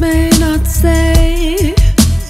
may not say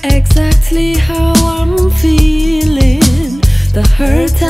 exactly how I'm feeling. The hurt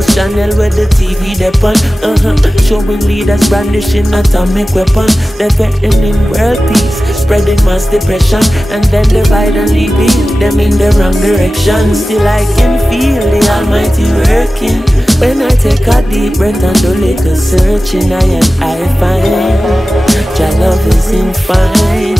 news channel where the TV depend, uh-huh, showing leaders brandishing atomic weapons, they're threatening world peace, spreading mass depression, and then divide and leading them in the wrong direction. Still I can feel the Almighty working. When I take a deep breath and do little searching, I and I find Jah love is in fine,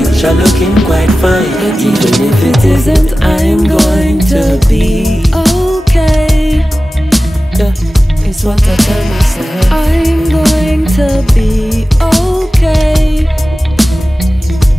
future looking quite fine. Even if it isn't, I'm be okay.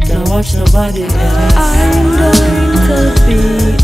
Don't watch nobody else. I'm going to be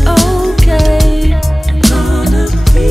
okay. gonna be.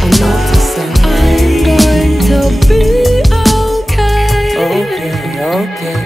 I'm not the same. I'm going to be okay. Okay, okay.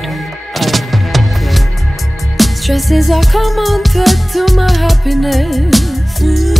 Stresses are common threat to my happiness. Mm.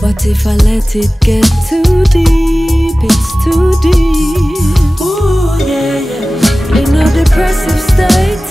But if I let it get too deep, it's too deep. Ooh, yeah, yeah. In a depressive state,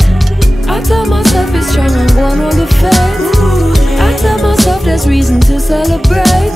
I tell myself it's strong and one on the. Ooh, yeah. I tell myself there's reason to celebrate.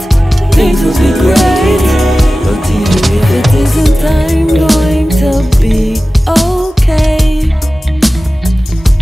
Things will be great. But even if it isn't, I'm going to be okay.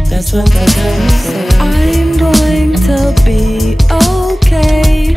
that's what I tell myself. I'm going to be okay.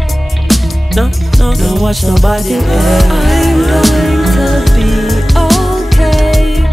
No, don't watch nobody else. I'm going to be okay.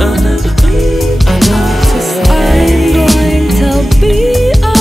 I'm going to be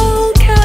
okay.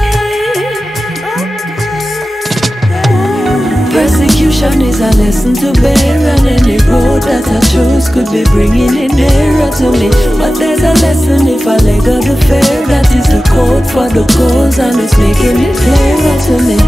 Persecution is a lesson to bear, and any road that I chose could be bringing it nearer to me. But there's a lesson if I let go the fear. That is the code for the cause, and it's making it clearer to me.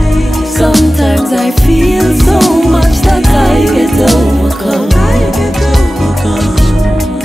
Sometimes I feel so much that I get overcome.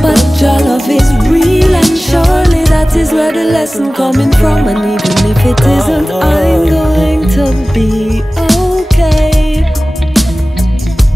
But your love is real and surely that is where the lesson coming from And even if it isn't, I'm going to be okay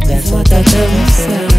That's what I tell myself.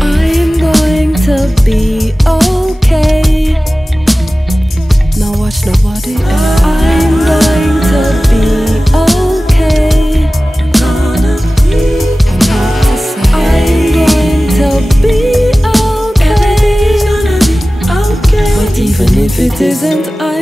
even if it isn't I.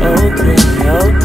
Okay, okay.